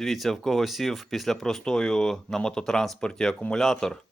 Дивіться, в кого сів після простою на мототранспорті акумулятор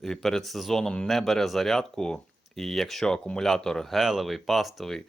і перед сезоном не бере зарядку. І якщо акумулятор гелевий, пастовий,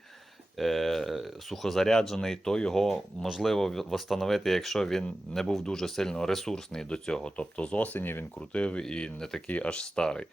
е, сухозаряджений, то його можливо встановити, якщо він не був дуже сильно ресурсний до цього. Тобто з осені він крутив і не такий аж старий.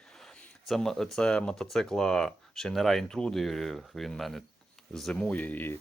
Це, це мотоцикла Шинера Інтруди, він в мене зимує і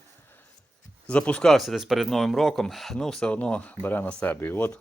запускався десь перед Новим роком, ну все одно бере на себе. І от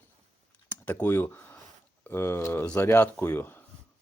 такою е, зарядкою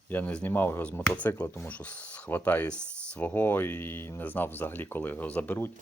я не знімав його з мотоцикла, тому що хватає свого і не знав взагалі, коли його заберуть.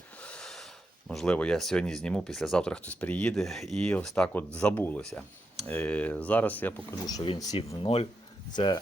Можливо, я сьогодні зніму, післязавтра хтось приїде, і ось так от забулося. Е, зараз я покажу, що він сів в ноль. Це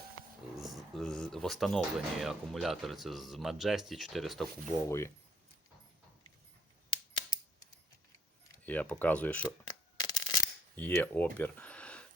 восстановлені акумулятори, це з Majesty 400 кубової. Я показую, що є опір.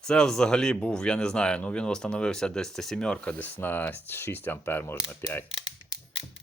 Це взагалі був, я не знаю, ну він встановився десь це сімерка, десь на 6 ампер, може на 5.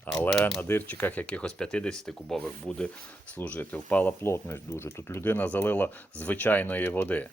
Але на дирчиках якихось 50 кубових буде служити. Впала плотність дуже. Тут людина залила звичайної води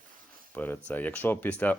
перед це. Якщо після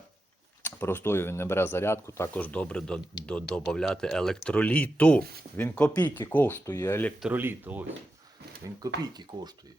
простою він не бере зарядку, також добре до, до, додати електроліту. Він копійки коштує, електроліт. Ой. Він копійки коштує.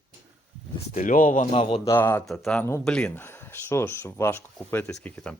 Дистильована вода, та та. Ну блін, що ж важко купити, скільки там,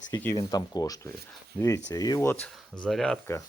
скільки він там коштує. Дивіться, і от зарядка.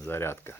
Зарядка.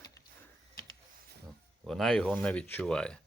Вона його не відчуває.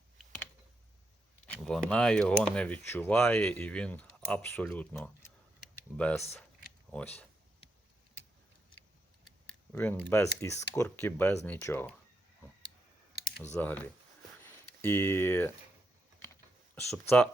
Вона його не відчуває і він абсолютно без ось. Він без іскорки, без нічого. Взагалі. І щоб ця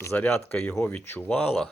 зарядка його відчувала,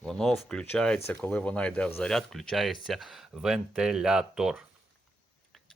воно включається, коли вона йде в заряд, включається вентилятор.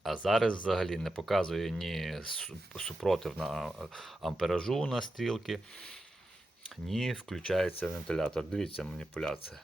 А зараз взагалі не показує ні супротив на амперажу на стрілки, ні включається вентилятор. Дивіться маніпуляція.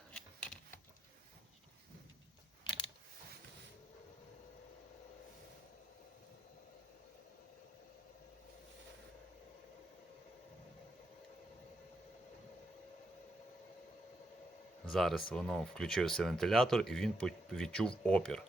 Зараз воно включився вентилятор і він відчув опір.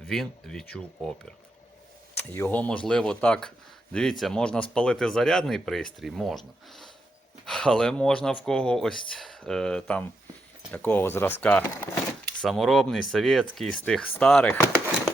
Він відчув опір. Його можливо так. Дивіться, можна спалити зарядний пристрій, можна. Але можна в кого ось е, там такого зразка саморобний, совєтський, з тих старих,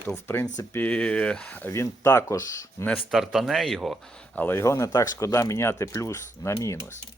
то в принципі він також не стартане його, але його не так шкода міняти плюс на мінус.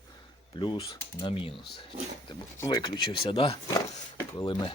Плюс на мінус. Виключився, да? Коли ми.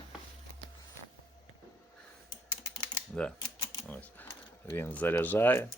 Да. Ось. Він заряджає.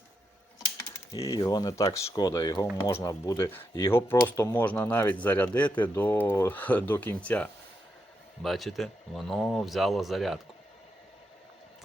І його не так шкода. Його можна буде. Його просто можна навіть зарядити до, до кінця. Бачите, воно взяло зарядку.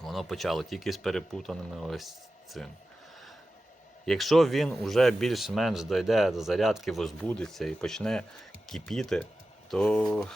Воно почало тільки з перепутаними ось цим. Якщо він уже більш-менш дойде до зарядки, возбудиться і почне кипіти, то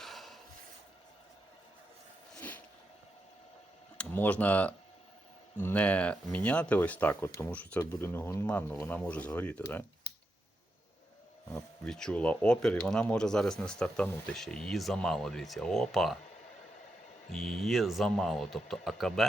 можна не міняти ось так, от, тому що це буде негуманно, вона може згоріти, да? Вона відчула опір і вона може зараз не стартанути ще. Її замало, дивіться. Опа! Її замало. Тобто АКБ.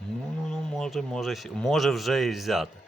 Ну, ну, ну, може, може, може вже і взяти.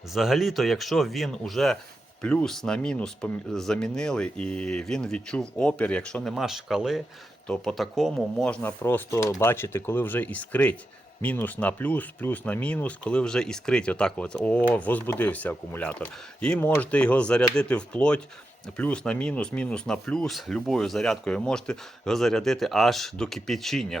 Взагалі-то, якщо він уже плюс на мінус замінили і він відчув опір, якщо нема шкали, то по такому можна просто бачити, коли вже іскрить. Мінус на плюс, плюс на мінус, коли вже іскрить. Отак от, о, возбудився акумулятор. І можете його зарядити вплоть. Плюс на мінус, мінус на плюс, любою зарядкою можете його зарядити аж до кипячіння,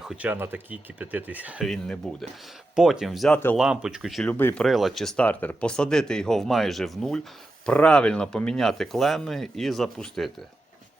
хоча на такій кипятитись він не буде. Потім взяти лампочку чи будь-який прилад чи стартер, посадити його в майже в нуль, правильно поміняти клеми і запустити.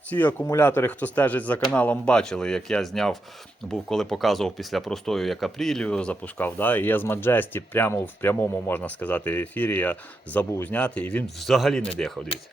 Ці акумулятори, хто стежить за каналом, бачили, як я зняв, був коли показував після простою, як Апрілію запускав. Да? І я з Majesty прямо в прямому, можна сказати, ефірі я забув зняти, і він взагалі не дихав. Дивіться.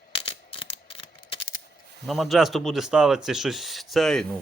На Маджесту буде ставитися щось цей. Ну,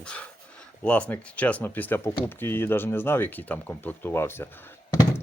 власник, чесно, після покупки її навіть не знав, який там комплектувався.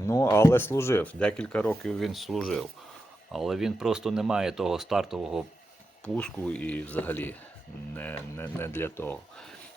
Ну, але служив. Декілька років він служив. Але він просто не має того стартового пуску і взагалі не, не, не для того.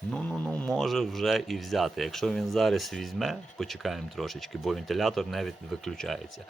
Ну, ну, ну, може вже і взяти. Якщо він зараз візьме, почекаємо трошечки, бо вентилятор не від- виключається,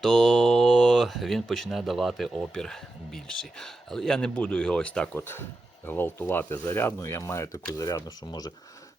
то він почне давати опір більший. Але я не буду його ось так от гвалтувати зарядну. Я маю таку зарядну, що може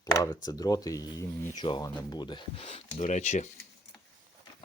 плавиться дроти, і їм нічого не буде. До речі,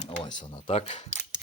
ось вона так.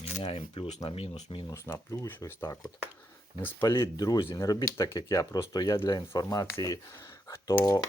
Міняємо плюс на мінус, мінус на плюс. Ось так от. Не спаліть, друзі, не робіть так, як я. Просто я для інформації, хто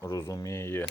розуміє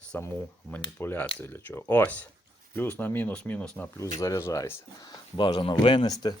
саму маніпуляцію для чого. Ось. Плюс на мінус, мінус на плюс заряджайся. Бажано винести.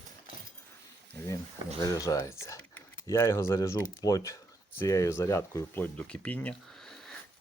Він заряджається. Я його заряджу вплоть цією зарядкою вплоть до кипіння.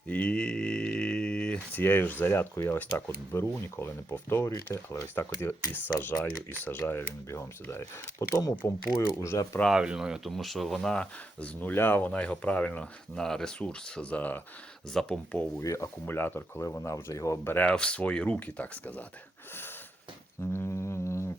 І цією ж зарядкою я ось так от беру, ніколи не повторюйте, але ось так от я і сажаю, і сажаю, він бігом сідає. Потім помпую уже правильною, тому що вона з нуля, вона його правильно на ресурс за, запомповує акумулятор, коли вона вже його бере в свої руки, так сказати.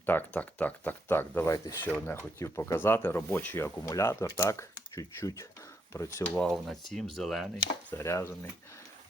Так, так, так, так, так. Давайте ще одне хотів показати. Робочий акумулятор, так, чуть-чуть працював над цим, зелений, заряджений.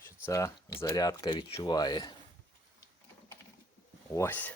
Що ця зарядка відчуває. Ось.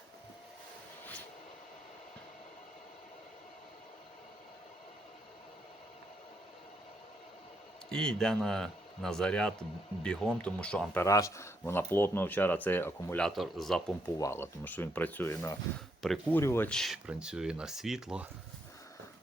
І йде на, на заряд бігом, тому що ампераж вона плотно вчора цей акумулятор запомпувала, тому що він працює на прикурювач, працює на світло.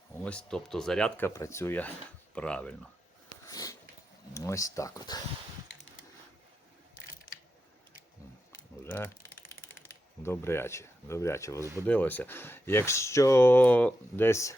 Ось, тобто зарядка працює правильно. Ось так от. Вже добряче, добряче возбудилося. Якщо десь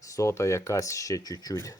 сота якась ще чуть-чуть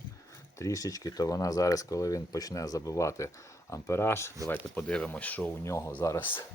трішечки, то вона зараз, коли він почне забивати ампераж, давайте подивимось, що у нього зараз.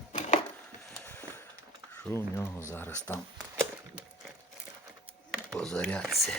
Що у нього зараз там по зарядці.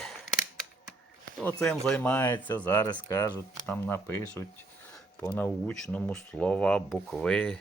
Хто цим займається, зараз кажуть, там напишуть по-научному слова, букви.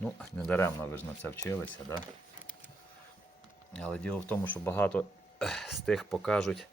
Ну, не даремно ви ж на це вчилися, да? Але діло в тому, що багато з тих покажуть,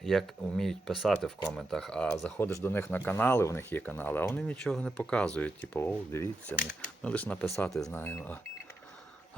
як вміють писати в коментах, а заходиш до них на канали, у них є канали, а вони нічого не показують. Типу, о, дивіться, ми, ми лише написати знаємо.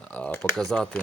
А, показати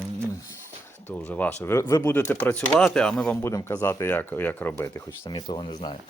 то вже ваше. Ви, ви будете працювати, а ми вам будемо казати, як, як робити, хоч самі того не знаємо.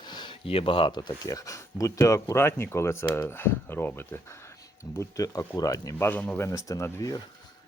Є багато таких. Будьте акуратні, коли це робите. Будьте акуратні. Бажано винести на двір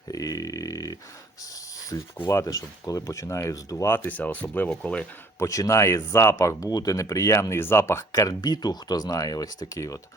і слідкувати, щоб коли починає здуватися, особливо коли починає запах бути неприємний запах карбіту, хто знає, ось такий от.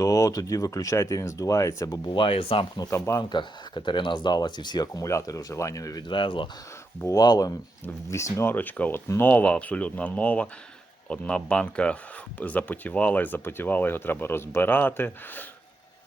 То тоді виключайте, він здувається, бо буває замкнута банка. Катерина здала ці всі акумулятори вже Ваніві відвезла. Бувало вісьмерочка, от нова, абсолютно нова. Одна банка запотівала і запотівала, його треба розбирати.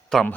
Там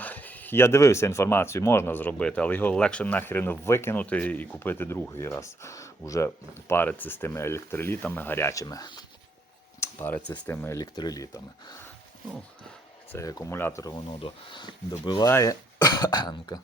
я дивився інформацію, можна зробити, але його легше нахрен викинути і купити другий раз. Уже париться з тими електролітами гарячими. Париться з тими електролітами. Ну, цей акумулятор воно до, добиває.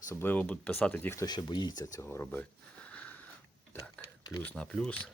Особливо будуть писати ті, хто ще боїться цього робити. Так, плюс на плюс.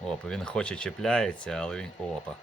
Опа, він хоче чіпляється, але він. Опа.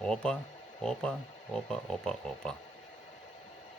Опа, опа, опа, опа, опа.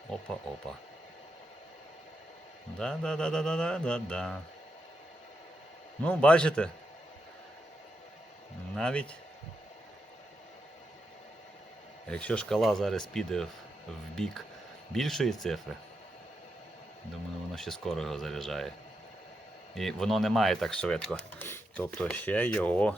Опа, опа. Да, да, да, да, да, да, да, да. Ну, бачите. Навіть. Якщо шкала зараз піде в- в бік більшої цифри, думаю, воно ще скоро його заряджає. І воно не має так швидко. Тобто ще його,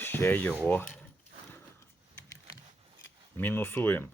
ще його мінусуємо.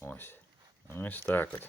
Ось. Ось так от.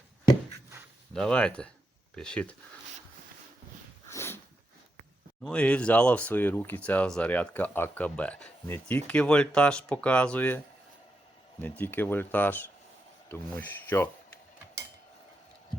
Давайте, пишіть. Ну і взяла в свої руки ця зарядка АКБ. Не тільки вольтаж показує, не тільки вольтаж, тому що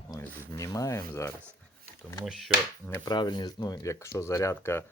Ось, знімаємо зараз. Тому що неправильні, ну, якщо зарядка.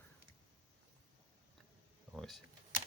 Ось.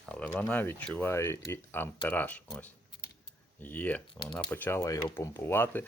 Але вона відчуває і ампераж. Ось. Є. Вона почала його помпувати,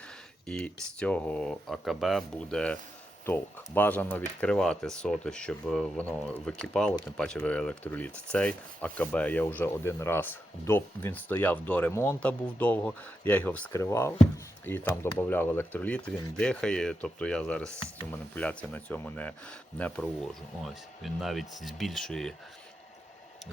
і з цього АКБ буде толк. Бажано відкривати соти, щоб воно википало, тим паче ви електроліт. Цей АКБ я вже один раз до він стояв до ремонту, був довго. Я його вскривав і там додавав електроліт, він дихає. Тобто я зараз цю маніпуляцію на цьому не, не проводжу. Ось він навіть збільшує,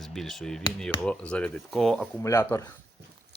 збільшує він його зарядить. Кого акумулятор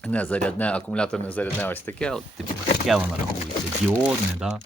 не зарядне, акумулятор не зарядне ось таке, типу, таке воно рахується, діодне, да?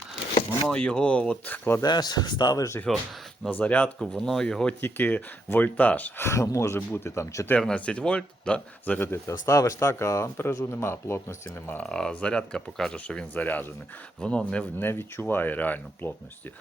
воно його от кладеш, ставиш його на зарядку, воно його тільки вольтаж може бути там 14 вольт, да? зарядити. Ставиш так, а амперажу нема, плотності нема, а зарядка покаже, що він заряджений. Воно не, не відчуває реально плотності.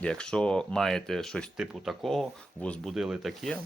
Якщо маєте щось типу такого, возбудили таке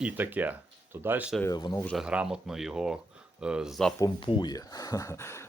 і таке, то далі воно вже грамотно його е, запомпує,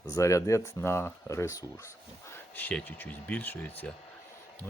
зарядить на ресурс. Ще чуть-чуть збільшується.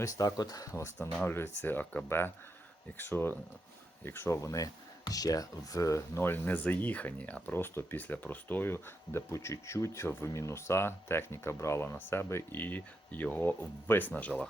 Ось так от встановлюється АКБ, якщо, якщо вони ще в ноль не заїхані, а просто після простою, де по чуть-чуть в мінуса техніка брала на себе і його виснажила.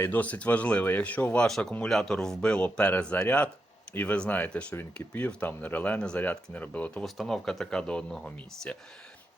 І досить важливо, якщо ваш акумулятор вбило перезаряд, і ви знаєте, що він кипів, там не реле, не зарядки не робило, то установка така до одного місця.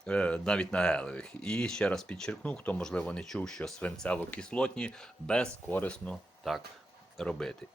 Е, Навіть на гелевих. І ще раз підчеркну, хто можливо не чув, що свинцево-кислотні безкорисно так робити.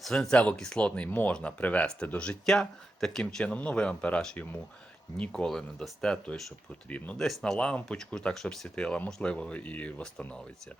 Свинцево-кислотний можна привести до життя таким чином, ну ви ампераж йому ніколи не дасте той, що потрібно. Десь на лампочку, так щоб світила, можливо, і восстановиться.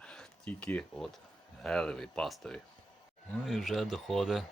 Тільки от гелевий, пастовий. Ну і вже доходить,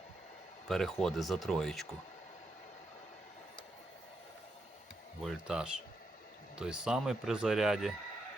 переходить за троєчку. Вольтаж. Той самий при заряді,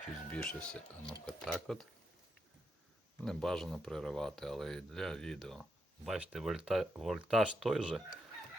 чуть збільшився. Ну-ка так от. Не бажано переривати, але і для відео. Бачите, вольта... вольтаж той же,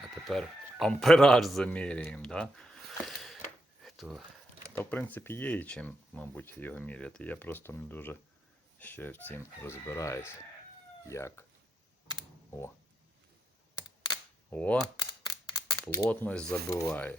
а тепер ампераж заміряємо. Да? То, то, в принципі, є і чим, мабуть, його міряти. Я просто не дуже ще в цім розбираюсь. Як. О. О! Плотність забиває.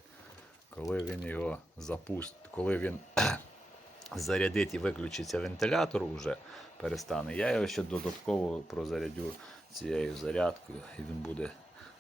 Коли він його запустить, коли він зарядить і виключиться вентилятор уже перестане, я його ще додатково прозарядю цією зарядкою і він буде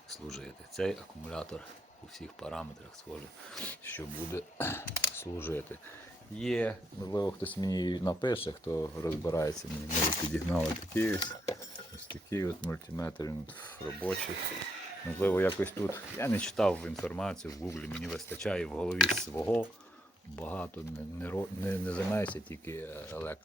служити. Цей акумулятор у всіх параметрах схоже, що буде служити. Є, можливо, хтось мені напише, хто розбирається, мені підігнали такий ось, такий от мультиметр робочий. Можливо, якось тут. Я не читав інформацію в Гуглі, мені вистачає в голові свого. Багато не, не, не, займаюся тільки елек,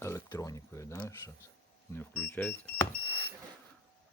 електронікою. Да? Що це? не включається.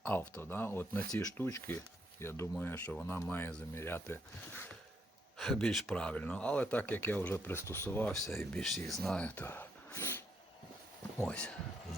Авто, да? от на ці штучки, я думаю, що вона має заміряти більш правильно. Але так як я вже пристосувався і більш їх знаю, то ось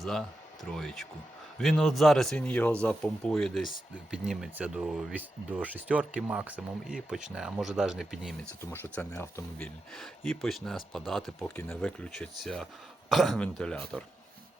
за троєчку. Він от зараз він його запомпує, десь підніметься до, до шістерки максимум і почне, а може навіть не підніметься, тому що це не автомобільний. І почне спадати, поки не виключиться вентилятор.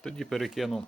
Тоді перекину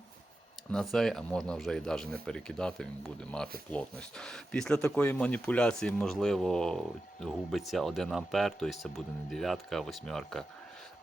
на цей, а можна вже і навіть не перекидати, він буде мати плотність. Після такої маніпуляції, можливо, губиться 1 ампер, тобто це буде не дев'ятка, а восьмерка.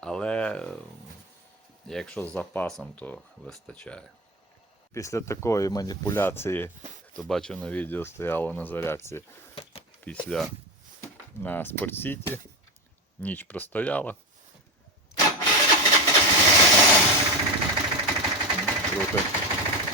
Але е, якщо з запасом, то вистачає. Після такої маніпуляції, хто бачив на відео, стояло на зарядці після на спортсіті, ніч простояла. Крутить,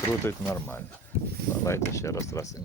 крутить нормально. Давайте ще раз раз.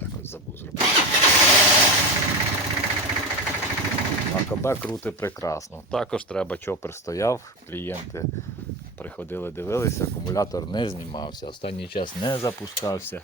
Так от забув зробити. АКБ крутить прекрасно. Також треба чопер стояв, клієнти приходили, дивилися, акумулятор не знімався, останній час не запускався.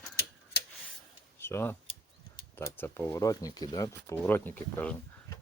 Що? Так, це поворотники, да? Тут поворотники, каже,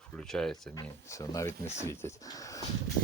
включається, ні, все, навіть не світять.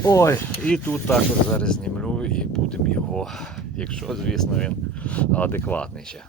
Ой, і тут також зараз знімлю і будемо його, якщо, звісно, він адекватний ще.